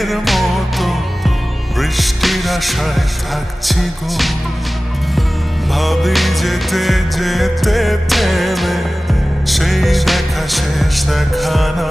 মেঘের মতো বৃষ্টির আশায় থাকছি গো। ভাবি যেতে যেতে থেমে, সেই দেখা শেষ দেখা না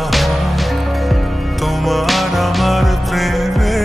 তোমার আমার প্রেমে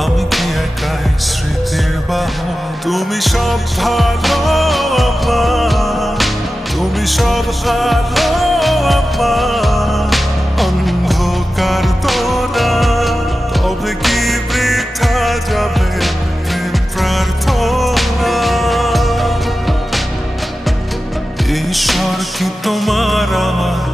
আমি কি একাই স্মৃতির বাহ তুমি সব ভালো তুমি সব ভালো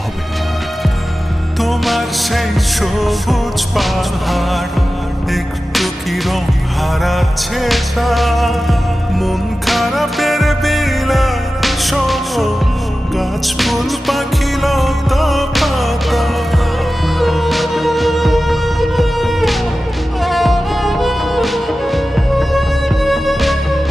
হবে। তোমার সেই সবুজ পাহাড় একটু কি রং হারাচ্ছে?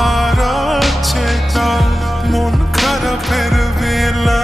রং হারাচ্ছে তার মন খারাপের বেলা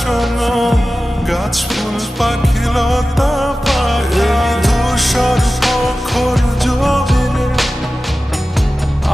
শোনো। গাছ ফুল পাখি লতা পাতা ধূসর প্রখর জমিনে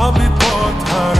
আমি পথ আর।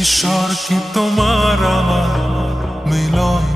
ঈশ্বর কি তোমার আমার? মিলন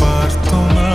পারত না।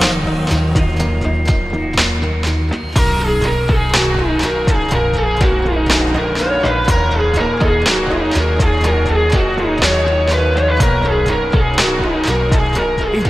এই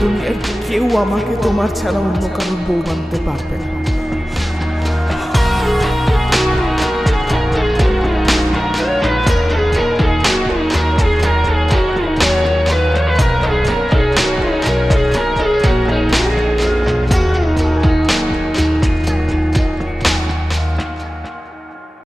কেউ আমাকে তোমার ছাড়া অন্য কারোর বউ বানতে পারবে না।